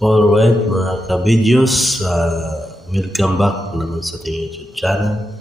Alright mga ka-videos, uh, welcome back naman sa ating YouTube channel.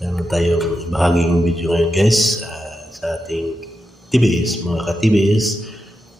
Meron tayong ibahaging video ngayon guys uh, sa ating TBS, mga ka-TBS.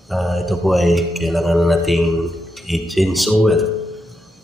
Uh, ito po ay kailangan nating i-change oil.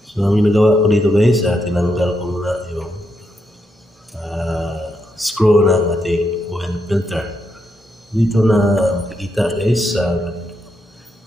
So ang ginagawa ko dito guys, uh, tinanggal ko muna yung uh, screw ng ating oil filter. Dito na makikita guys sa uh,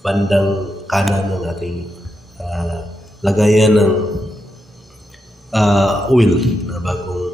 bandang kanan ng ating uh, lagayan ng uh, oil na bagong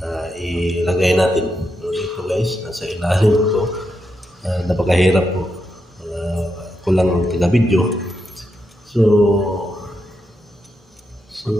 uh, ilagay natin. So, ito guys, nasa ilalim ko. Uh, napakahirap po. Uh, ako ang taga-video. So, so,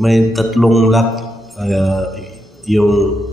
may tatlong lock uh, yung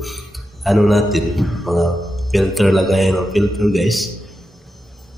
ano natin, mga filter lagayan ng filter guys.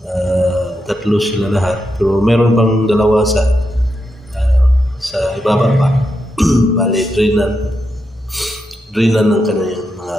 Uh, tatlo sila lahat. Pero meron pang dalawa sa uh, sa ibaba pa. Bali, drainan. Drainan ng kanyang mga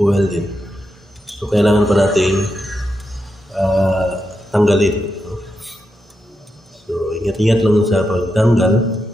oil din. So, kailangan pa natin uh, tanggalin. So, ingat-ingat lang sa pagtanggal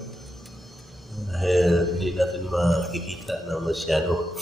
dahil hindi natin makikita na masyado.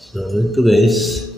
So, ito guys,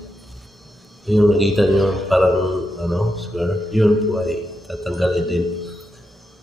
yung nakita nyo parang ano, square, yun po ay tatanggalin din.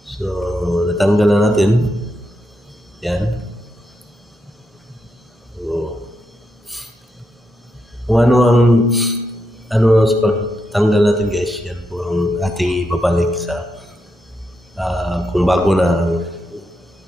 So, natanggal na natin. Yan. So, kung ano ang ano sa pagtanggal natin guys, yan po ang ating ibabalik sa uh, kung bago na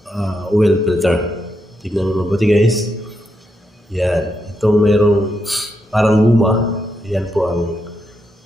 uh, oil filter. Tignan mo mabuti guys. Yan. Itong merong parang guma, yan po ang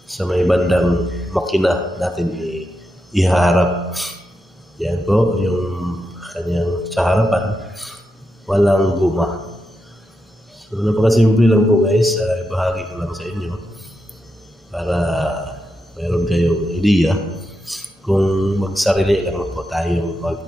sa may bandang makina natin i iharap. Yan po yung kanyang sa harapan. Walang guma. So napakasimple lang po guys. Uh, ibahagi ko lang sa inyo para mayroon kayong ideya kung magsarili lang po tayo mag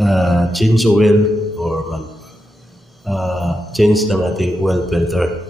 uh, change oil or mag uh, change ng ating oil filter.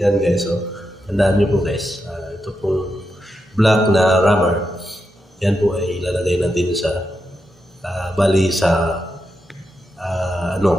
Yan guys, so tandaan nyo po guys, uh, ito pong black na rubber, yan po ay ilalagay natin sa uh, bali sa uh, ano,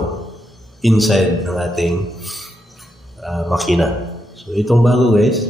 inside ng ating uh, makina. So itong bago guys,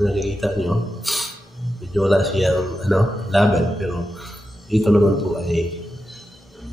nakikita nyo, medyo wala siyang ano, label, pero ito naman po ay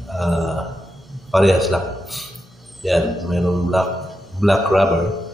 uh, parehas lang. Yan, mayroong black, black rubber.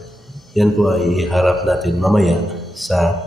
Yan po ay iharap natin mamaya sa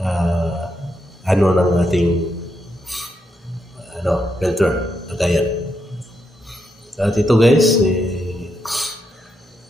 uh, ano ng ating ano, filter, lagayan. At ito guys, eh,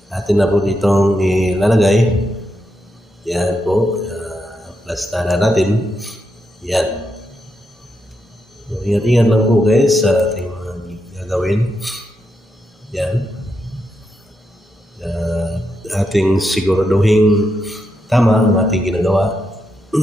atin na po itong ilalagay. Yan po, uh, plastara natin. Yan. So, ingat-ingat lang po guys sa ating gagawin. Yan. Uh, ating siguraduhin tama ang ating ginagawa.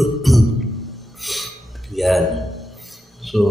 Yan. So,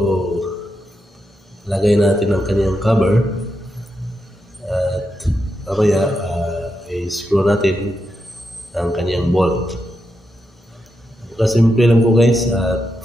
lagay natin ang kanyang cover at mamaya uh, i-screw natin ang kanyang bolt. Kasimple lang po guys at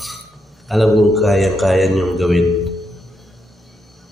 alam kong kayang-kaya niyong gawin.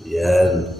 Yan.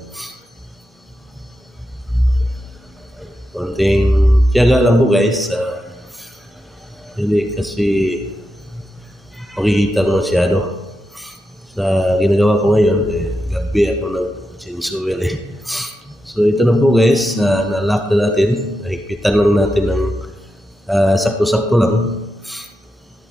Konting tiyaga lang po guys. Uh, hindi kasi makikita ko masyado. Sa ginagawa ko ngayon, eh, gabi ako ng chinsuel eh. So ito na po guys, uh, na-lock na natin. Nahigpitan lang natin ng uh, sakto-sakto lang.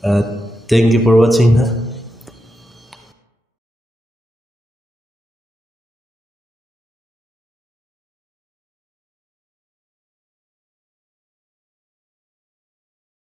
At uh, thank you for watching ha.